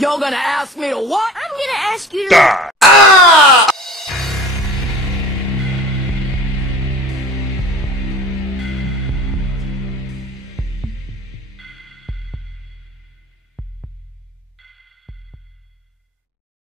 You're gonna ask me to what? I'm gonna ask you to Die.